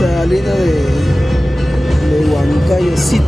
Saliendo de, de Huancayo City.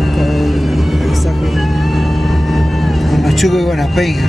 Acá el paisaje. Con Machuco y Buenapeña.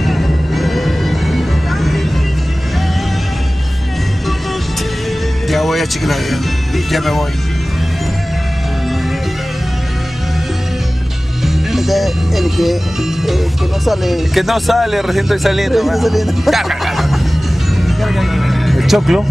Ya voy a Chiclayo. Ya me voy. Este es el que, el que no sale. Que no sale, recién estoy saliendo. Está man. saliendo. El choclo.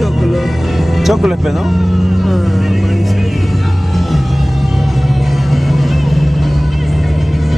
Es pe, ¿no? Ah.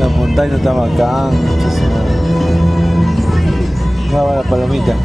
La montaña está bacán. muchísimo. Ahí va la palomita.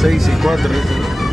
Seis y cuatro. ¿Cómo?